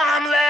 I'm left.